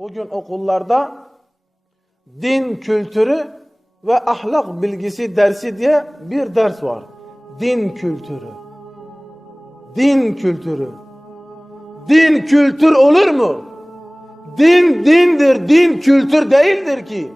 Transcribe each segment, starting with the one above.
Bugün okullarda din kültürü ve ahlak bilgisi dersi diye bir ders var. Din kültürü. Din kültürü. Din kültür olur mu? Din dindir, din kültür değildir ki.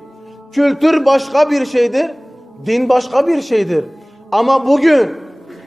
Kültür başka bir şeydir, din başka bir şeydir. Ama bugün,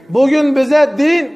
bugün bize din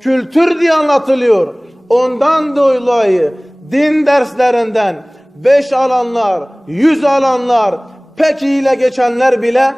kültür diye anlatılıyor. Ondan dolayı din derslerinden beş alanlar, yüz alanlar, pek ile geçenler bile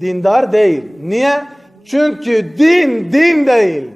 dindar değil. Niye? Çünkü din din değil.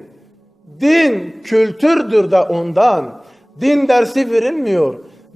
Din kültürdür de ondan. Din dersi verilmiyor.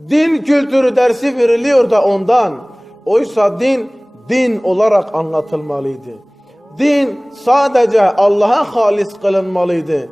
Din kültürü dersi veriliyor da ondan. Oysa din din olarak anlatılmalıydı. Din sadece Allah'a halis kılınmalıydı.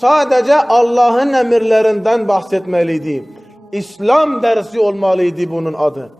Sadece Allah'ın emirlerinden bahsetmeliydi. İslam dersi olmalıydı bunun adı.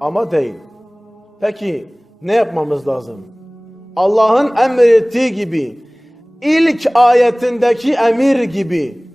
Ama değil. Peki ne yapmamız lazım? Allah'ın emrettiği gibi ilk ayetindeki emir gibi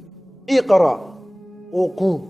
ikra oku.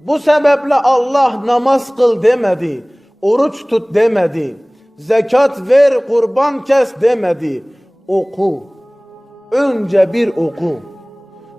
Bu sebeple Allah namaz kıl demedi. Oruç tut demedi. Zekat ver, kurban kes demedi. Oku. Önce bir oku.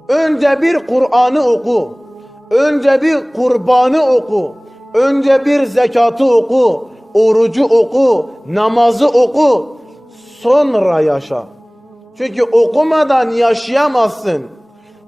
Önce bir Kur'an'ı oku. Önce bir kurbanı oku. Önce bir zekatı oku. Orucu oku. Namazı oku. Sonra yaşa. Çünkü okumadan yaşayamazsın.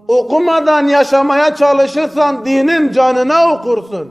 Okumadan yaşamaya çalışırsan dinin canına okursun.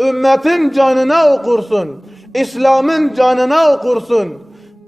Ümmetin canına okursun. İslam'ın canına okursun.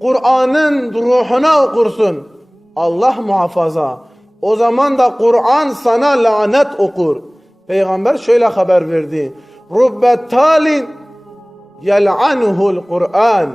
Kur'an'ın ruhuna okursun. Allah muhafaza. O zaman da Kur'an sana lanet okur. Peygamber şöyle haber verdi. Rubbe talin yel'anuhul Kur'an.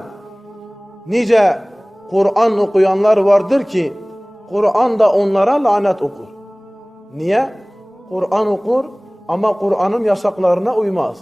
Nice Kur'an okuyanlar vardır ki Kur'an da onlara lanet okur. Niye? Kur'an okur ama Kur'an'ın yasaklarına uymaz.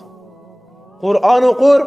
Kur'an okur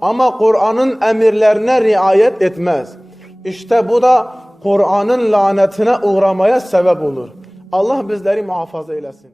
ama Kur'an'ın emirlerine riayet etmez. İşte bu da Kur'an'ın lanetine uğramaya sebep olur. Allah bizleri muhafaza eylesin.